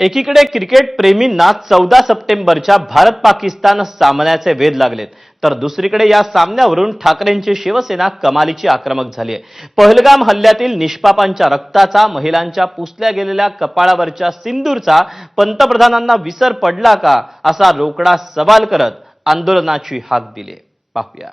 एकीकडे क्रिकेट प्रेमींना चौदा सप्टेंबरच्या भारत पाकिस्तान सामन्याचे वेध लागलेत. तर दुसरीकडे या सामन्यावरून ठाकरेंची शिवसेना कमालीची आक्रमक झाली आहे पहलगाम हल्ल्यातील निष्पापांच्या रक्ताचा महिलांच्या पुसल्या गेलेल्या कपाळावरच्या सिंदूरचा पंतप्रधानांना विसर पडला का असा रोकडा सवाल करत आंदोलनाची हाक दिली पाहूया.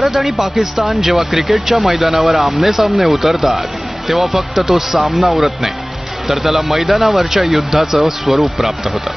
भारत आणि पाकिस्तान जेव्हा क्रिकेटच्या मैदानावर आमने सामने उतरतात तेव्हा फक्त तो सामना उरत नाही तर त्याला मैदानावरच्या युद्धाचं स्वरूप प्राप्त होतं.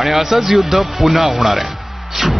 आणि असंच युद्ध पुन्हा होणार आहे.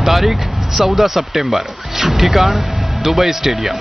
तारीख चौदा सप्टेंबर ठिकाण दुबई स्टेडियम.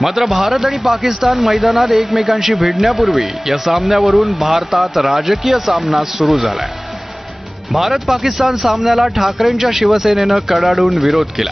मात्र भारत आणि पाकिस्तान मैदानात एकमेकांशी भिडण्यापूर्वी या सामन्यावरून भारतात राजकीय सामना सुरू झालाय. भारत पाकिस्तान सामन्याला ठाकरेंच्या शिवसेनेनं कडाडून विरोध केला.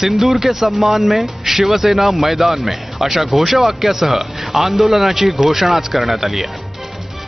सिंदूर के सम्मान में शिवसेना मैदान में अशा घोषवाक्यासह आंदोलनाची घोषणाच करण्यात आली आहे.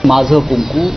माझं कुंकू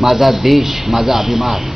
माझा देश माझा अभिमान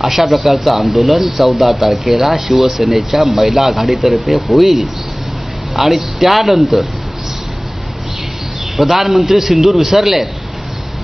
अशा प्रकारचं आंदोलन चौदा तारखेला शिवसेनेच्या महिला आघाडीतर्फे होईल. आणि त्यानंतर प्रधानमंत्री सिंदूर विसरले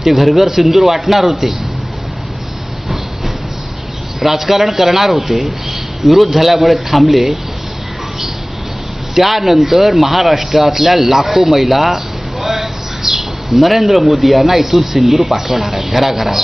ते घरघर सिंदूर वाटणार होते. राजकारण करणार होते. विरोध झाल्यामुळे थांबले. त्यानंतर महाराष्ट्रातल्या लाखो महिला नरेंद्र मोदी यांना इथून सिंदूर पाठवणार आहेत घराघरात.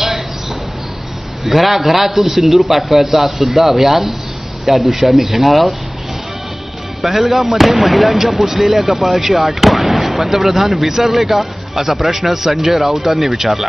घराघरातून सिंदूर पाठवायचा सुद्धा अभियान त्या दिवशी आम्ही घेणार आहोत. पहलगाममध्ये महिलांच्या पुसलेल्या कपाळाची आठवण पंतप्रधान विसरले का? असा प्रश्न संजय राऊतांनी विचारला.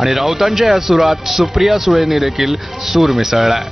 आणि राऊतांच्या या सुरात सुप्रिया सुळेने देखील सूर मिसळलाय.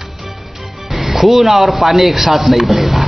खून और पाणी एक साथ नाही बनेगा.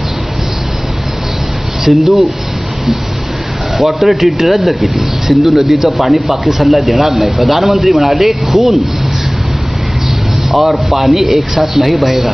सिंधू वॉटर ट्रीटी रद्द केली. सिंधू नदीचं पाणी पाकिस्तानला देणार नाही. प्रधानमंत्री म्हणाले खून और पाणी एक साथ नाही बहेगा.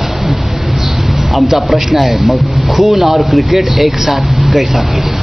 आमचा प्रश्न आहे मग खून और क्रिकेट एक साथ कैसा केली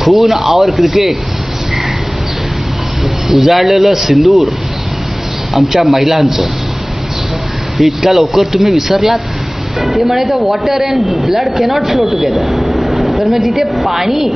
खून और क्रिकेट उजाळलेलं सिंदूर आमच्या महिलांचं. इतक्या लवकर तुम्ही विसरलात? ते म्हणायचं water and blood cannot flow together तर मग तिथे पाणी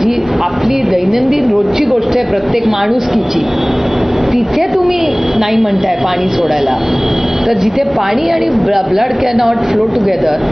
जी आपली दैनंदिन रोजची गोष्ट आहे प्रत्येक माणुसकीची तिथे तुम्ही नाही म्हणताय पाणी सोडायला. तर जिथे पाणी आणि ब्लड कॅनॉट फ्लो टुगेदर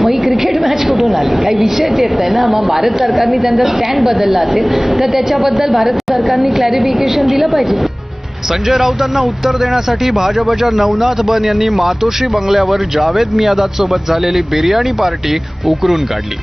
मग ही क्रिकेट मॅच कुठून आली? काही विषयच येत नाही ना. मग भारत सरकारने त्यांचा स्टँड बदलला असेल तर त्याच्याबद्दल भारत सरकारने क्लॅरिफिकेशन दिलं पाहिजे. संजय राऊतांना उत्तर देण्यासाठी भाजपच्या नवनाथ बन यांनी मातोश्री बंगल्यावर जावेद मियादाद सोबत झालेली बिर्याणी पार्टी उकरून काढली.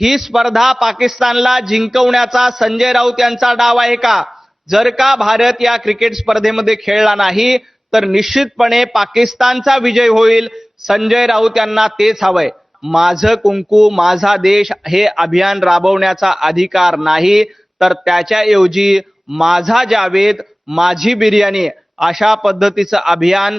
ही स्पर्धा पाकिस्तानला जिंकवण्याचा संजय राऊत यांचा डाव आहे का? जर का भारत या क्रिकेट स्पर्धेमध्ये खेळला नाही तर निश्चितपणे पाकिस्तानचा विजय होईल. संजय राऊत यांना तेच हवंय. माझं कुंकू माझा देश हे अभियान राबवण्याचा अधिकार नाही. तर त्याच्याऐवजी माझा जावेद माझी बिर्याणी अशा पद्धतीचं अभियान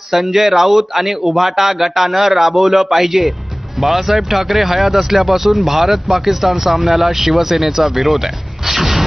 संजय राऊत आणि उभाटा गटानं राबवलं पाहिजे. बाळासाहेब ठाकरे हयात असल्यापासून भारत पाकिस्तान सामन्याला शिवसेनेचा विरोध आहे.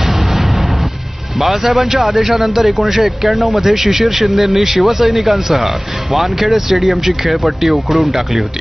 बाळासाहेबांच्या आदेशानंतर एकोणीशे एक्क्याण्णवमध्ये शिशिर शिंदेंनी शिवसैनिकांसह वानखेडे स्टेडियमची खेळपट्टी उखडून टाकली होती.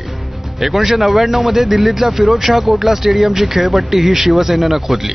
एकोणीशे नव्याण्णवमध्ये दिल्लीतल्या फिरोजशाह कोटला स्टेडियमची खेळपट्टी ही शिवसेनेनं खोदली.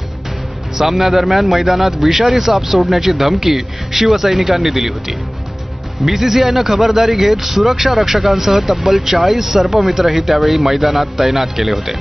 सामन्यादरम्यान मैदानात विषारी साप सोडण्याची धमकी शिवसैनिकांनी दिली होती. बीसीसीआयनं खबरदारी घेत सुरक्षा रक्षकांसह तब्बल चाळीस सर्पमित्रही त्यावेळी मैदानात तैनात केले होते.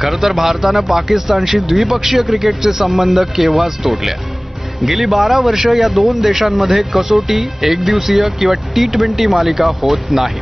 खरं तर भारतानं पाकिस्तानशी द्विपक्षीय क्रिकेटचे संबंध केव्हाच तोडले. गेली बारा वर्ष या दोन देशांमध्ये कसोटी एकदिवसीय किंवा टी ट्वेंटी मालिका होत नाही.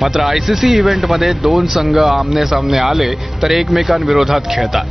मात्र आयसीसी इव्हेंटमध्ये दोन संघ आमने सामने आले तर एकमेकांविरोधात खेळतात.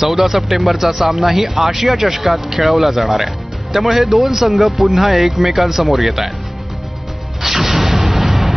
चौदा सप्टेंबरचा सामनाही आशिया चषकात खेळवला जाणार आहे. त्यामुळे हे दोन संघ पुन्हा एकमेकांसमोर येत आहेत.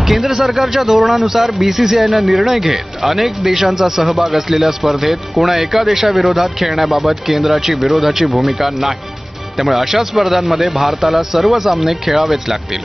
केंद्र सरकारच्या धोरणानुसार बीसीसीआयनं निर्णय घेत अनेक देशांचा सहभाग असलेल्या स्पर्धेत कोणा एका देशाविरोधात खेळण्याबाबत केंद्राची विरोधाची भूमिका नाही. त्यामुळे अशा स्पर्धांमध्ये भारताला सर्व सामने खेळावेच लागतील.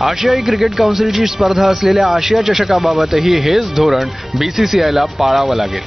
आशियाई क्रिकेट काउन्सिलची स्पर्धा असलेल्या आशिया चषकाबाबतही हेच धोरण बीसीसीआयला पाळावं लागेल.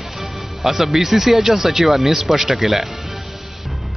असं बीसीसीआयच्या सचिवांनी स्पष्ट केलं आहे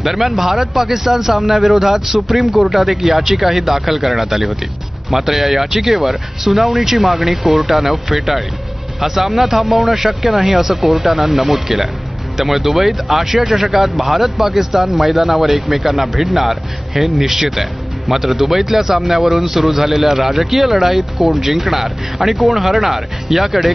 दरम्यान भारत पाकिस्तान सामन्याविरोधात सुप्रीम कोर्टात एक याचिकाही दाखल करण्यात आली होती. मात्र या याचिकेवर सुनावणीची मागणी कोर्टानं फेटाळली. हा सामना थांबवणं शक्य नाही असं कोर्टानं नमूद केलं आहे त्यामुळे दुबईत आशिया चषकात भारत पाकिस्तान मैदानावर एकमेकांना भिडणार हे निश्चित आहे. मात्र दुबईतल्या सामन्यावरून सुरू झालेल्या राजकीय लढाईत कोण जिंकणार आणि कोण हरणार याकडे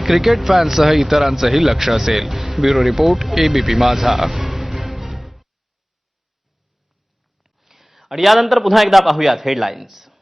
क्रिकेट फॅन्ससह इतरांचंही लक्ष असेल. ब्युरो रिपोर्ट एबीपी माझा. आणि यानंतर पुन्हा एकदा पाहूयात हेडलाईन्स.